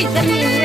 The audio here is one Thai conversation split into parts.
ยจะมีไง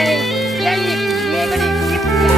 ยังอีกเมียก็ได้คิดยา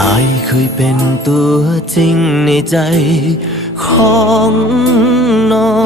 อายเคยเป็นตัวจริงในใจของน้อ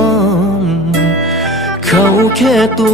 ง เขาแค่ตั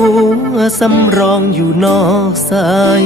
วสำรองอยู่นอกสาย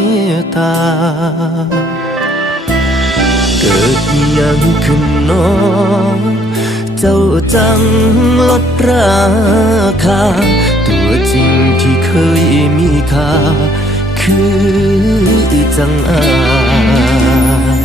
ตา เกิดยังขึ้นน้อง เจ้าจังลดราคา ตัวจริงที่เคยมีค่า คือจังอาย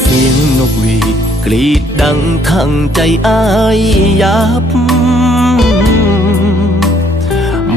เสียงนกหวีดกรีดดังทั้งใจอายยับ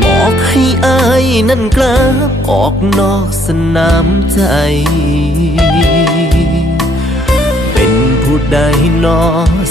บอกให้อายนั่นกลับออกนอกสนามใจ ใดนอ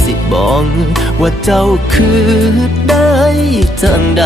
สิบอกว่าเจ้าคือได้จังใด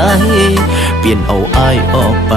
เปลี่ยนเอาอายออกไป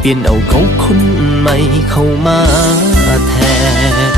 เปลี่ยนเอาเขาคนใหม่เข้ามาแทน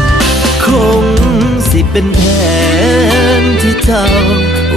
คงสิเป็นแผนที่เจ้า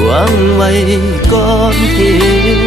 วางไว้ก่อนเกม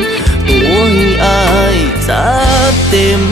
ตัวให้อายจัดเต็ม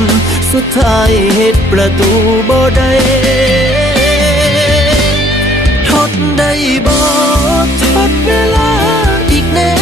สุดท้ายเหตุประตูบ่ได้ทด ได้บ่ทดเวลาอีกแน่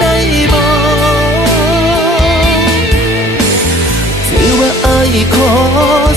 ได้บ่ถือว่าอายขอ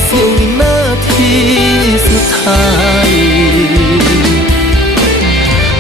เสียววินาทีสุดท้าย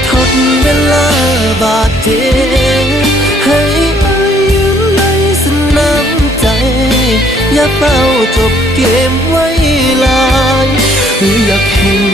ทดเวลาบาดเจ็บให้อายยืนในสนามใจ อย่าเฝ้าจบเกมไว้ลายหรืออยากเห็น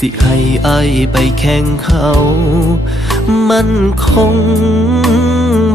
สิให้อายไปแข่งเขา มันคง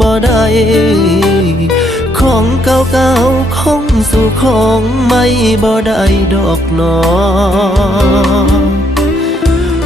บ่ได้ของเก่าๆคงสู่ของไม่บ่ได้ดอกหนอ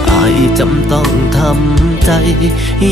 อายจำต้องทำใจ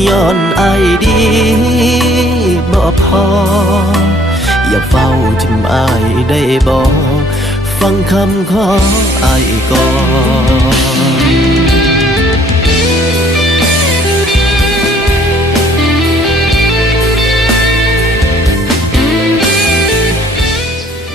ย้อนอายดีบ่พอ อย่าเฝ้าทิมอายได้บ่ ฟังคำขออายก่อน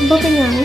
บ่เป็นหยัง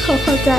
เขาเข้าใจ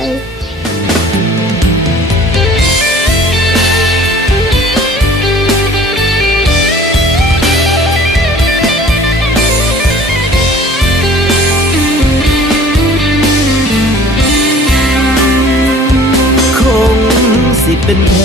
เป็นแผ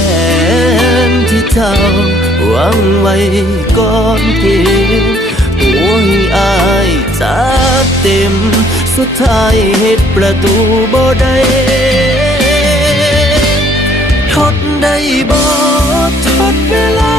นที่เจ้าวังไว้ก่อนเกมตัวให้อายจัดเต็ม สุดท้ายเหตุประตูบ่ได้ทดได้บ่ทดเวลา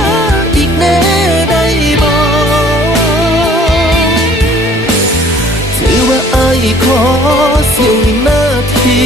อีกแน่ได้บ่ถือว่าอายขอเสียววินาที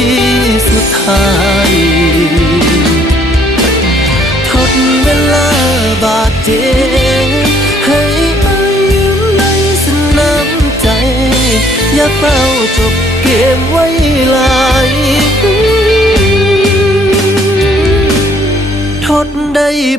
สุดท้าย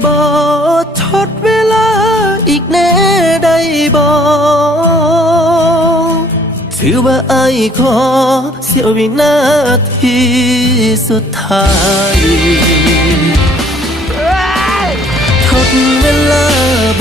บ่ทดเวลาอีกแน่ได้บ่ถือว่าไอายขอเสียววินาทีสุดท้ายทดเวลา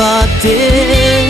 บาดเจ็บ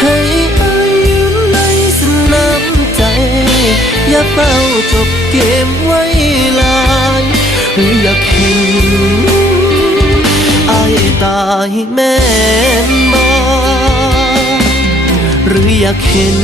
ให้อายยืนในสนามใจ อย่าเฝ้าจบเกมไว้ลายหรืออยากเห็นายแม่นบอหรืออยากเห็น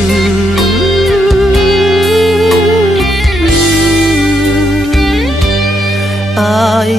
อาย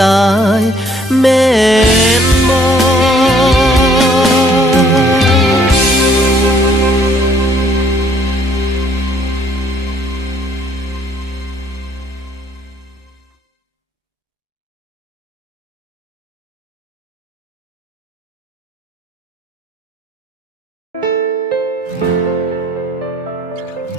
ตายแม่นบอ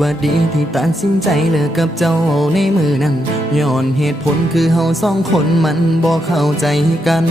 ว่าดีที่ตัดสินใจเลิกกับเจ้าในมือนั้นย้อนเหตุผลคือเฮาสองคนมันบ่เข้าใจกัน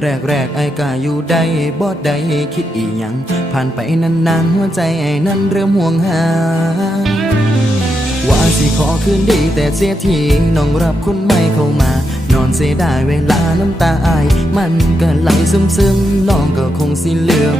แรกแรกไอ้ายก็อยู่ได้บ่ได้คิดอีหยัง ผ่านไปนานๆหัวใจไอ้นั้นเริ่มห่วงหาว่าสิขอคืนดีแต่เสียทีน้องรับคนใหม่เข้ามา นอนเสียดายเวลาน้ำตาอาย มันก็ไหลซึมซึมๆน้องก็คงสิลืม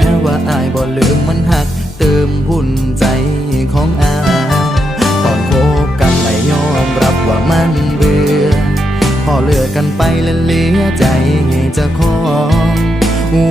แต่ว่าอายบ่ลืมมันหัก เติมพุ่นใจของอาตอนคบกันไม่ยอมรับว่ามันเบื่อ พอเลือกกันไปแล้วเหลือใจเจะของ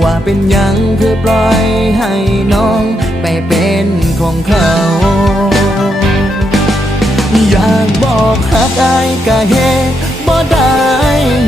ว่าเป็นยังคือปล่อยให้น้องไปเป็นของเขาอยากบอกหักอายก็เฮบ่ได้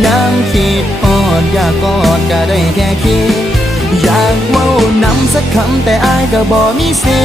ยังคิดอดอยากกอดก็ได้แค่คิด อยากเว้านำสักคำแต่อายก็บ่มีเสี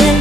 ยง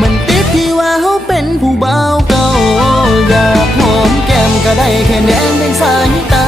มันติดที่ว่าเขาเป็นผู้เบาเก่าอยากหอมแก้มก็ได้แค่แนมเป็นสายตา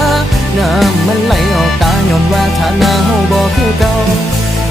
น้ำมันไหลออกตาย้อนว่าฐานะเฮาบ่คือเก่า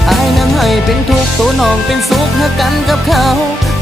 อายนั้นให้เป็นทุกข์ตัวน้องเป็นสุขหักกันกับเขา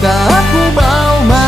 กับผู้เบามา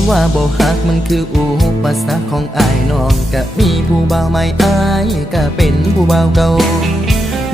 ำว่าบ่ฮักมันคืออุปสรรคของอายน้องกะมีผู้บ่าวใหม่อายก็เป็นผู้บ่าวเก่า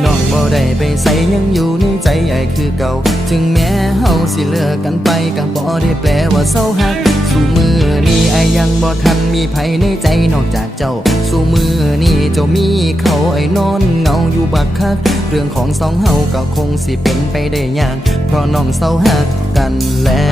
น้องบ่ได้ไปใส่ยังอยู่ในใจไอ้ายคือเก่า ถึงแม้เฮาสิเลิกกันไปก็บ่ได้แปลว่าเศร้าหัก สู่มือนี้ไอ้ายยังบ่ทันมีไผในใจนอกจากเจ้า สู่มือนี้เจ้ามีเขาไอ้นอนเงาอยู่บักคัก เรื่องของสองเฮาก็คงสิเป็นไปได้ยากเพราะน้องเศร้าหักกันแล้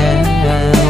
ว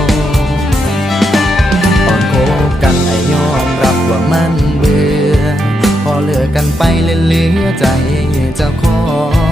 กันไอ้ยอมรับว่ามันเบื่อ พอเลิกกันไปเลยเหลือใจเจ้าขอ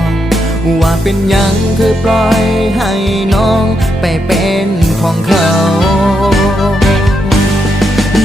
งว่าเป็นยังคือปล่อยให้น้องไปเป็นของเขา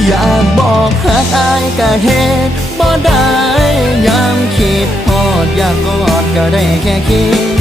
อยากบอกหักอายก็เหตุบ่ได้ยามคิดพอดอยากกอดก็ได้แค่คิด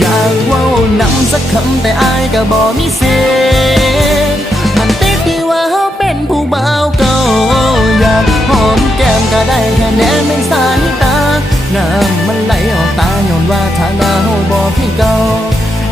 อยากว้านำสักคำแต่อายก็บ่มีเสีย แค่แนมเป็นสายตา น้ำมันไหลออกตาย้อนว่าฐานะเฮาบ่พี่เก่า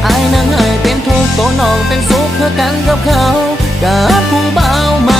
อายนั่งไห้เป็นทุกข์ตัวน้องเป็นสุขเพื่อกันกับเขากับผู้บ่าวมา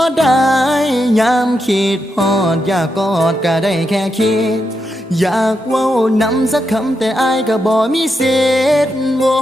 บ่ได้ยามคิดฮอดอยากกอดก็ได้แค่คิด อยากเว้านำสักคำแต่อายก็บ่มีเศษโอ้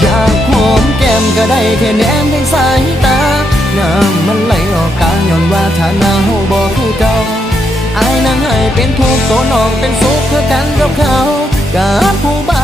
อยากหอมแก้มก็ได้แค่แนมเพียงสายตา น้ำมันไหลออกกลางย้อนว่าฐานะเฮาบ่คือเก่าอายนั้นให้เป็นทุกข์ตัวน้องเป็นสุขเพื่อกันกับเขากับผู้บ่า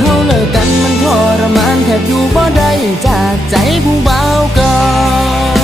เฮาเลิกกันมันทรมานแทบอยู่บ่ได้จากใจผู้เบาก่อน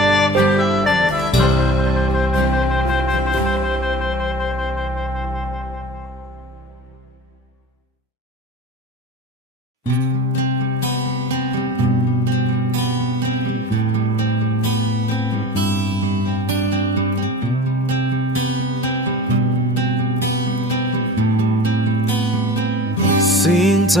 ใจ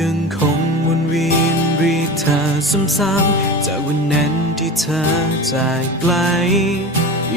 ยังคงวนเวียนรีเธอซ้ำๆจากวันนั้นที่เธอจากไกล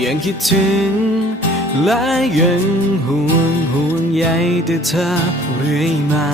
ยังคิดถึง และยังห่วงห่วงใยแต่เธอเรื่อยมา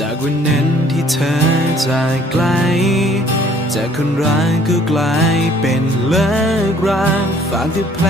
จากวันนั้นที่เธอจากไกล จากคนรักก็กลายเป็นเลิกราฝากที่แผล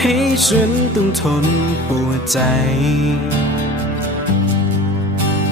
ให้ฉันต้องทนปวดใจ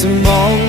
สมอง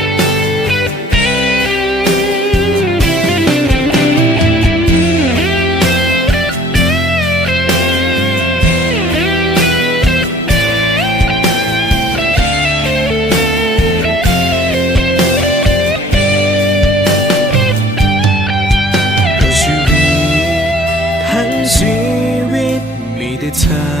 มี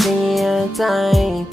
เสียใจ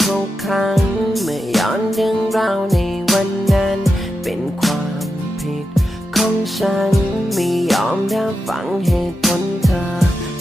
ทุกครั้ง เมื่อย้อนเรื่องราวในวันนั้น เป็นความผิดของฉัน ไม่ยอมรับฟังเหตุผลเธอ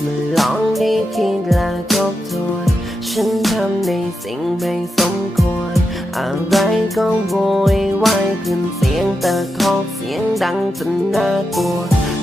เมื่อลองได้คิดและทบทวน ฉันทำในสิ่งไม่สมควร อะไรก็โวยวายขึ้นเสียงตะคอกเสียงดังจนน่ากลัว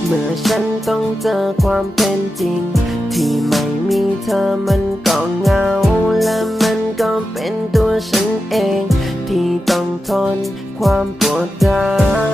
เมื่อฉันต้องเจอความเป็นจริง ที่ไม่มีเธอมันก็เหงา และมันก็เป็นตัวฉันเอง ที่ต้องทนความปวดร้า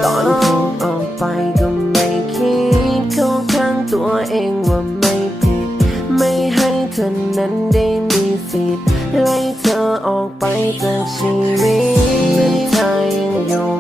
วตอนพูดออกไปก็ไม่คิดเข้าข้างตัวเองว่าไม่ผิด ไม่ให้เธอนั้นได้มีสิทธิ์ไล่เธอออกไปจากชีวิตเมื่อเธอยังอยู่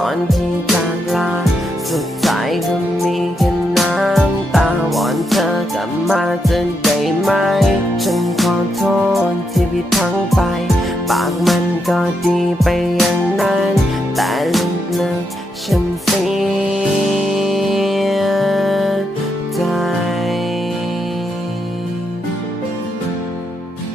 ก่อนที่จากลา สุดท้ายก็มีแค่น้ำตาวอนเธอกลับมาจะได้ไหม ฉันขอโทษที่พิถังไป ปากมันก็ดีไป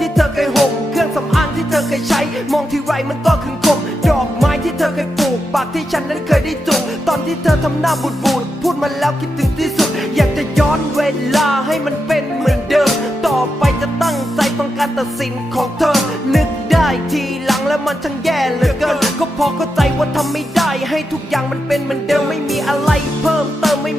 ที่เธอเคยห่มเครื่องสำอางที่เธอเคยใช้ มองที่ไรมันก็ขึ้นคมดอกไม้ที่เธอเคยปลูกปากที่ฉันนั้นเคยได้จูบตอนที่เธอทำหน้าบูดบูดพูดมาแล้วคิดถึงที่สุด อยากจะย้อนเวลาให้มันเป็นเหมือนเดิม ต่อไปจะตั้งใจฟังการตัดสินของเธอ นึกได้ทีหลังแล้วมันช่างแย่เหลือเกิน ก็พอเข้าใจว่าทำไม่ได้ให้ทุกอย่างมันเป็นเหมือนเดิมไม่มีอะไรเพิ่มเติมไม่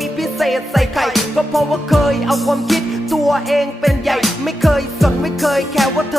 มีพิเศษใส่ไข่ก็เพราะว่าเคยเอาความคิดตัวเองเป็น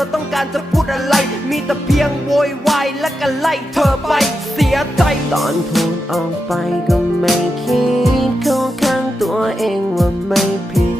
ธอต้องการจะพูดอะไร มีแต่เพียงโวยวายและก็ไล่เธอไปเสียใจ ตอนพูดออกไปก็ไม่คิดเข้าข้างตัวเองว่าไม่ผิด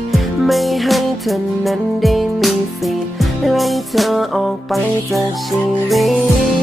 ไม่ให้เธอนั้นได้มีสิทธิ์ไล่เธอออกไปจากชีวิต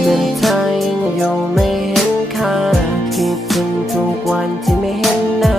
เมื่อเธอยังอยู่ไม่เห็นค่าคิดถึงทุกวันที่ไม่เห็นหน้า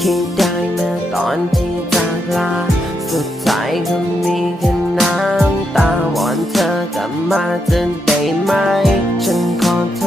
คิดได้เมื่อตอนที่จากลา สุดท้ายก็มีแค่ บมาจนได้ไหม ฉันขอโท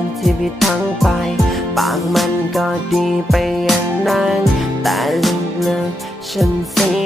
ษที่ผิดทั้งไปบางมันก็ดีไปอย่างนั้น แต่ลึกๆฉันเสีย